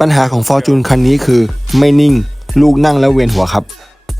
ปัญหาของ Fortune คันนี้คือไม่นิ่ง ลูกนั่งแล้วเวียนหัวครับ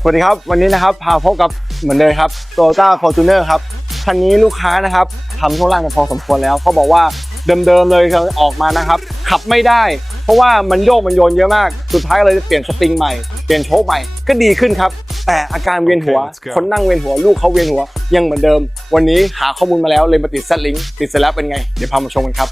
สวัสดีครับ วันนี้นะครับพาพบกับเหมือนเดิมครับ Toyota Fortuner ครับคันนี้ลูกค้านะครับทำช่วงล่างกันพอสมควรแล้วเขาบอกว่าเดิมๆเลยเขาออกมานะครับ ขับไม่ได้ เพราะว่ามันโยกมันโยนเยอะมาก สุดท้ายก็เลยจะเปลี่ยนสปริงใหม่เปลี่ยนโชคใหม่ก็ดีขึ้นครับ แต่อาการเวียนหัว Okay, let's go. คนนั่งเวียนหัวลูกเขาเวียนหัว ยังเหมือนเดิม วันนี้หาข้อมูลมาแล้วเลยมาติดเซตลิงติดเสร็จแล้วเป็นไง เดี๋ยวพามาชมกันครับ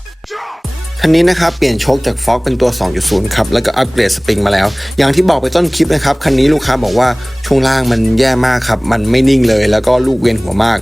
คันนี้นะครับเปลี่ยนโชคจากฟอกเป็นตัว 2.0 ครับแล้วก็อัปเกรดสปริงมาแล้ว อย่างที่บอกไปต้นคลิปนะครับคันนี้ลูกค้าบอกว่าช่วงล่างมันแย่มากครับมันไม่นิ่งเลย แล้วก็ลูกเวียนหัวมาก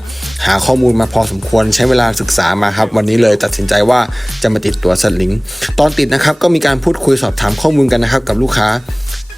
หาข้อมูลมาพอสมควรใช้เวลาศึกษามาครับวันนี้เลยตัดสินใจว่าจะมาติดตัวสลิงตอนติดนะครับก็มีการพูดคุยสอบถามข้อมูลกันนะครับกับลูกค้า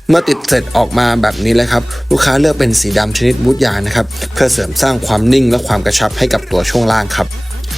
เมื่อติดเสร็จออกมาแบบนี้เลยครับ ลูกค้าเลือกเป็นสีดำชนิดบูทยางนะครับ เพื่อเสริมสร้างความนิ่งและความกระชับให้กับตัวช่วงล่างครับ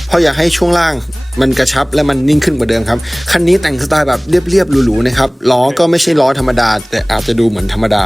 เพราะอยากให้ช่วงล่าง มันกระชับและมันนิ่งขึ้นกว่าเดิมครับคันนี้แต่งสไตล์แบบเรียบๆหรูๆนะครับล้อก็ไม่ใช่ล้อธรรมดา แต่อาจจะดูเหมือนธรรมดา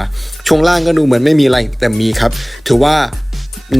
ช่วงล่างก็ดูเหมือนไม่มีอะไรแต่มีครับ ถือว่า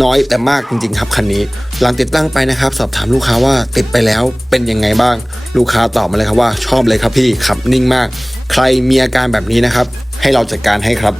น้อยแต่มากจริงๆครับคันนี้ หลังติดตั้งไปนะครับ สอบถามลูกค้าว่าติดไปแล้วเป็นยังไงบ้าง ลูกค้าตอบมาเลยครับว่าชอบเลยครับพี่ขับนิ่งมาก ใครมีอาการแบบนี้นะครับ ให้เราจัดการให้ครับ